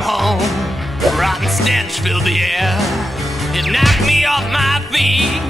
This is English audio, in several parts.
home. Rotten stench filled the air. It knocked me off my feet.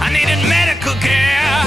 I needed medical care.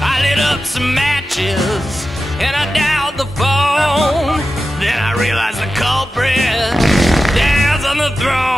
I lit up some matches and I dialed the phone. Then I realized the culprit. Dad's on the throne.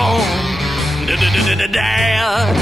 Dad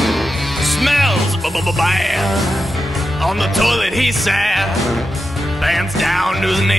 smells bad. On the toilet he sat, pants down to his knees.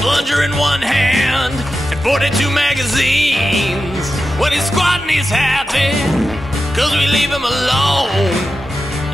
Plunger in one hand and 42 magazines. When he's squatting, he's happy, cause we leave him alone.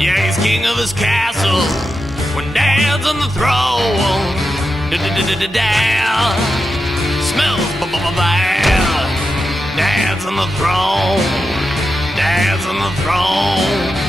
Yeah, he's king of his castle when dad's on the throne. Dad smells bad. Dad's on the throne. Dad's on the throne.